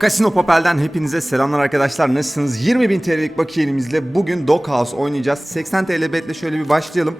Casino Papel'den hepinize selamlar arkadaşlar. Nasılsınız? 20.000 TL'lik bakiyelimizle bugün Doghouse oynayacağız. 80 TL betle şöyle bir başlayalım.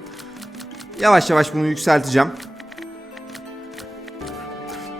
Yavaş yavaş bunu yükselteceğim.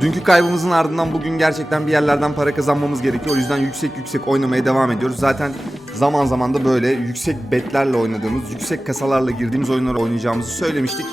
Dünkü kaybımızın ardından bugün gerçekten bir yerlerden para kazanmamız gerekiyor. O yüzden yüksek yüksek oynamaya devam ediyoruz. Zaten zaman zaman da böyle yüksek betlerle oynadığımız, yüksek kasalarla girdiğimiz oyunları oynayacağımızı söylemiştik.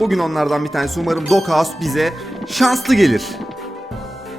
Bugün onlardan bir tanesi. Umarım Doghouse bize şanslı gelir.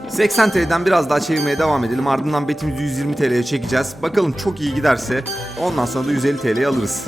80 TL'den biraz daha çevirmeye devam edelim. Ardından betimizi 120 TL'ye çekeceğiz. Bakalım çok iyi giderse ondan sonra da 150 TL'ye alırız.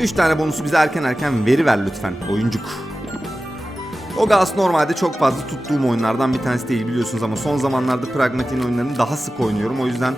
3 tane bonusu bize erken erken veri ver lütfen oyuncuk. O gaz normalde çok fazla tuttuğum oyunlardan bir tanesi değil biliyorsunuz ama son zamanlarda pragmatin oyunlarını daha sık oynuyorum. O yüzden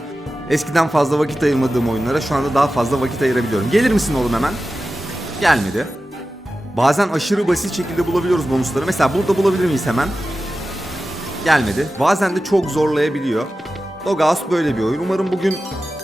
eskiden fazla vakit ayırmadığım oyunlara şu anda daha fazla vakit ayırabiliyorum. Gelir misin oğlum hemen? Gelmedi. Bazen aşırı basit şekilde bulabiliyoruz bonusları. Mesela burada bulabilir miyiz hemen? Gelmedi. Bazen de çok zorlayabiliyor. Dogaus böyle bir oyun. Umarım bugün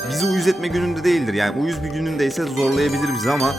bizi uyuz etme gününde değildir. Yani uyuz bir günündeyse zorlayabilir bizi ama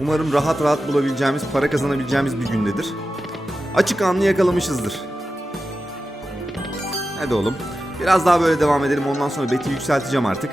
umarım rahat rahat bulabileceğimiz, para kazanabileceğimiz bir gündedir. Açık anlı yakalamışızdır. Hadi oğlum. Biraz daha böyle devam edelim. Ondan sonra beti yükselteceğim artık.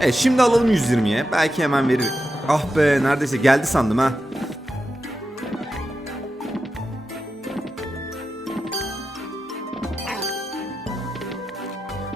Evet şimdi alalım 120'ye. Belki hemen verir. Ah be neredeyse geldi sandım ha.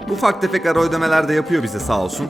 Ufak tefek ara ödemeler de yapıyor bize sağ olsun.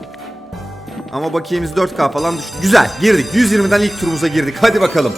Ama bakiyemiz 4K falan düştü. Güzel girdik. 120'den ilk turumuza girdik. Hadi bakalım.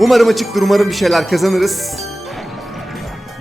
Umarım açıktır. Umarım bir şeyler kazanırız.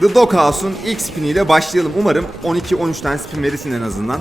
The Doghouse'un ilk spiniyle başlayalım. Umarım 12-13 tane spin verirsin en azından.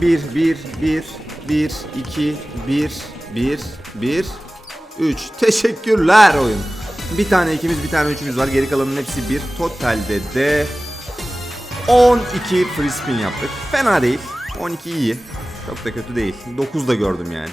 1, 1, 1, 1, 2, 1, 1, 1, 3. Teşekkürler oyun. Bir tane ikimiz, bir tane üçümüz var. Geri kalanın hepsi bir. Totalde de 12 free spin yaptık. Fena değil. 12 iyi. Çok da kötü değil. 9 da gördüm yani.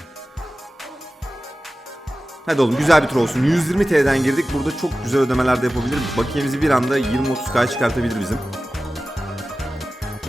Hadi oğlum güzel bir tur olsun. 120 TL'den girdik. Burada çok güzel ödemeler de yapabilir. Bakiyemizi bir anda 20-30K çıkartabilir bizim.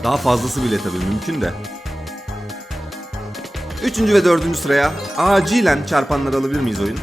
Daha fazlası bile tabii mümkün de. Üçüncü ve dördüncü sıraya acilen çarpanları alabilir miyiz oyun?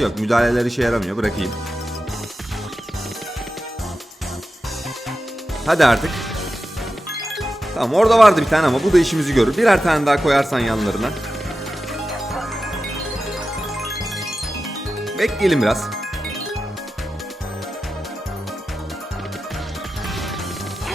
Yok müdahaleler işe yaramıyor bırakayım. Hadi artık. Tamam orada vardı bir tane ama bu da işimizi görür. Birer tane daha koyarsan yanlarına. Bekleyelim biraz.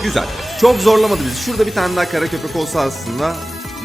Güzel. Çok zorlamadı bizi. Şurada bir tane daha kara köpek olsa aslında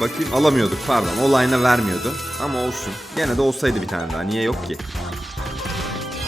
bakayım alamıyorduk pardon. O line'a vermiyordu. Ama olsun. Gene de olsaydı bir tane daha. Niye yok ki?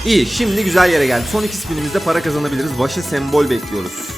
İyi şimdi güzel yere geldi. Son iki spinimizde para kazanabiliriz. Başa sembol bekliyoruz.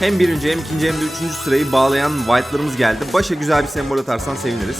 Hem birinci hem ikinci hem de üçüncü sırayı bağlayan white'larımız geldi. Başa güzel bir sembol atarsan seviniriz.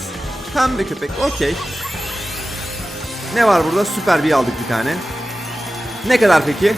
Pembe köpek okey. Ne var burada? Süper bir aldık bir tane. Ne kadar peki?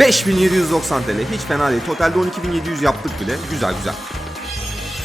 5790 TL. Hiç fena değil. Totalde 12700 yaptık bile. Güzel güzel.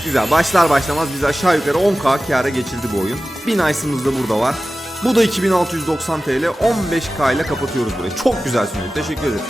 Güzel. Başlar başlamaz bizi aşağı yukarı 10k kâra geçirdi bu oyun. 1000 ice'ımız da burada var. Bu da 2690 TL. 15k ile kapatıyoruz burayı. Çok güzel sunuyor. Teşekkür ederim.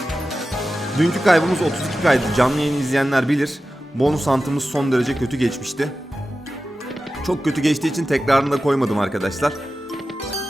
Dünkü kaybımız 32 kaydı. Canlı yayın izleyenler bilir. Bonus hantımız son derece kötü geçmişti. Çok kötü geçtiği için tekrarını da koymadım arkadaşlar.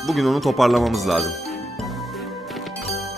Bugün onu toparlamamız lazım.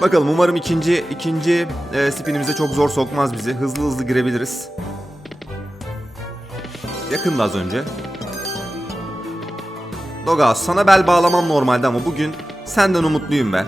Bakalım umarım ikinci ikinci e, spinimize çok zor sokmaz bizi. Hızlı hızlı girebiliriz. Yakında az önce. Doga sana bel bağlamam normalde ama bugün senden umutluyum ben.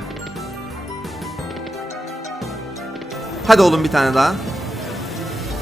Hadi oğlum bir tane daha.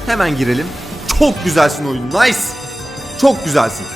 Hemen girelim. Çok güzelsin oyun. Nice. Çok güzelsin.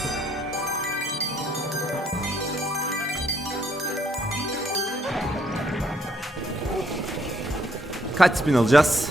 Kaç spin alacağız?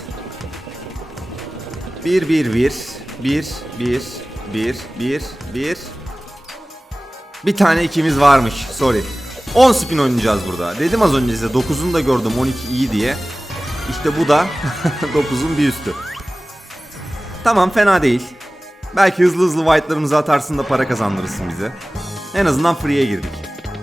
1 1 1 1 1 1 1 1 Bir tane ikimiz varmış. Sorry. 10 spin oynayacağız burada. Dedim az önce size 9'unu da gördüm 12 iyi diye. İşte bu da 9'un bir üstü. Tamam fena değil. Belki hızlı hızlı white'larımızı atarsın da para kazandırırsın bize. En azından free'ye girdik.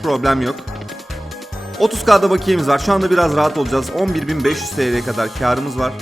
Problem yok. 30k'da bakiyemiz var. Şu anda biraz rahat olacağız. 11.500 TL'ye kadar karımız var.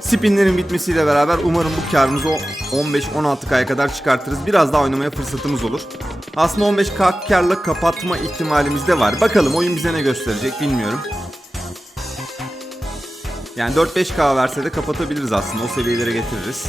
Spinlerin bitmesiyle beraber umarım bu karımızı o 15-16K'ya kadar çıkartırız. Biraz daha oynamaya fırsatımız olur. Aslında 15K karla kapatma ihtimalimiz de var. Bakalım oyun bize ne gösterecek bilmiyorum. Yani 4-5K verse de kapatabiliriz aslında. O seviyelere getiririz.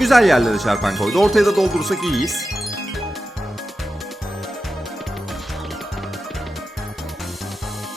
Güzel yerlere çarpan koydu. Ortaya da doldurursak iyiyiz.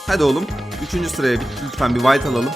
Hadi oğlum. Üçüncü sıraya lütfen bir white alalım.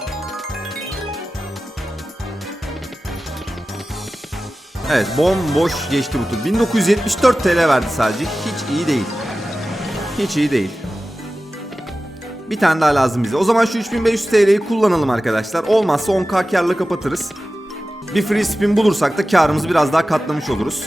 Evet bomboş geçti bu tur. 1974 TL verdi sadece. Hiç iyi değil. Hiç iyi değil. Bir tane daha lazım bize. O zaman şu 3500 TL'yi kullanalım arkadaşlar. Olmazsa 10k karla kapatırız. Bir free spin bulursak da karımızı biraz daha katlamış oluruz.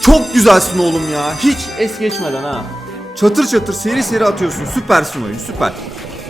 Çok güzelsin oğlum ya. Hiç es geçmeden ha. Çatır çatır seri seri atıyorsun. Süpersin oyun süper.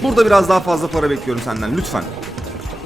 Burada biraz daha fazla para bekliyorum senden lütfen.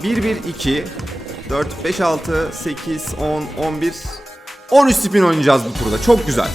1 1 2 4 5 6 8 10 11 13 spin oynayacağız bu turda. Çok güzel.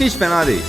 Hiç fena değil.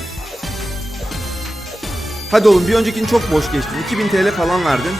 Hadi oğlum bir öncekini çok boş geçtin. 2000 TL falan verdin.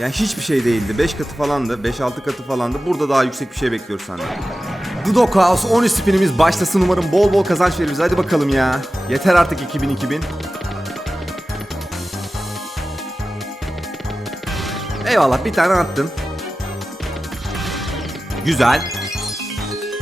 Yani hiçbir şey değildi. 5 katı falandı. 5-6 katı falandı. Burada daha yüksek bir şey bekliyoruz senden. Dog House 13 spinimiz başlasın umarım bol bol kazanç verir bize. Hadi bakalım ya. Yeter artık 2000 2000. Eyvallah bir tane attın. Güzel.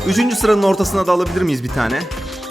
Üçüncü sıranın ortasına da alabilir miyiz bir tane?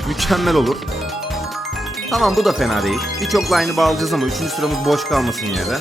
Mükemmel olur. Tamam bu da fena değil. Birçok line'ı bağlayacağız ama üçüncü sıramız boş kalmasın yine de.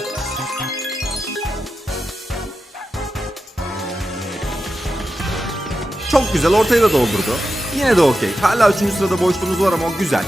Çok güzel ortayı da doldurdu. Yine de okey. Hala 3. sırada boşluğumuz var ama o güzel.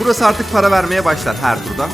Burası artık para vermeye başlar her turda.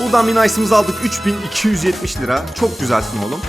Buradan bir nice'ımızı aldık 3270 lira. Çok güzelsin oğlum.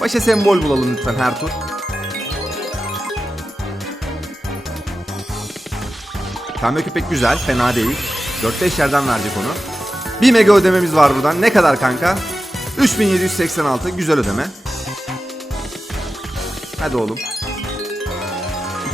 Başa sembol bulalım lütfen her tur. Pembe köpek güzel, fena değil. 4-5 yerden verecek onu. 1 mega ödememiz var buradan. Ne kadar kanka? 3786 güzel ödeme. Hadi oğlum.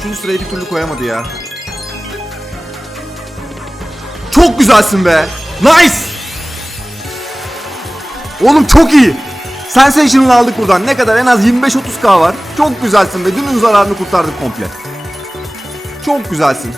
Üçüncü sırayı bir türlü koyamadı ya. Çok güzelsin be. Nice. Oğlum çok iyi. Sensational'ı aldık buradan. Ne kadar? En az 25-30k var. Çok güzelsin ve dünün zararını kurtardık komple. Çok güzelsin.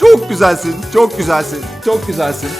Çok güzelsin. Çok güzelsin. Çok güzelsin.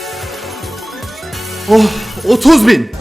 Oh 30 bin.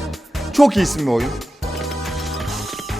Çok iyisin be oyun.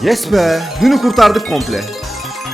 Yes be. Dünü kurtardık komple.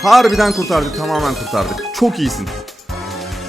Harbiden kurtardık. Tamamen kurtardık. Çok iyisin.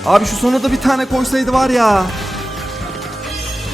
Abi şu sona da bir tane koysaydı var ya.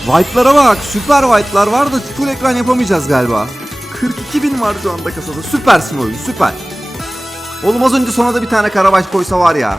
White'lara bak. Süper white'lar var da full ekran yapamayacağız galiba. 42 bin var şu anda kasada. Süpersin oyun. Süper. Oğlum az önce sona da bir tane karabaş koysa var ya.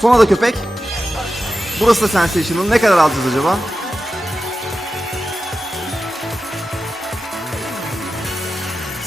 Sona da köpek. Burası da sensational. Ne kadar alacağız acaba?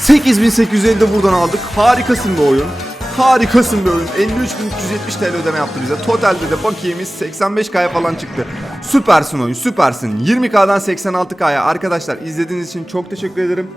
...8850 de buradan aldık. Harikasın bir oyun. Harikasın bir oyun. 53.370 TL ödeme yaptı bize. Totalde de bakiyemiz 85K'ya falan çıktı. Süpersin oyun süpersin. 20K'dan 86K'ya. Arkadaşlar izlediğiniz için çok teşekkür ederim.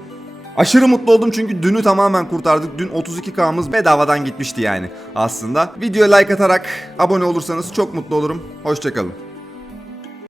Aşırı mutlu oldum çünkü dünü tamamen kurtardık. Dün 32K'mız bedavadan gitmişti yani aslında. Videoya like atarak abone olursanız çok mutlu olurum. Hoşçakalın.